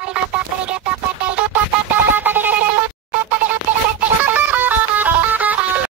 ありがとう。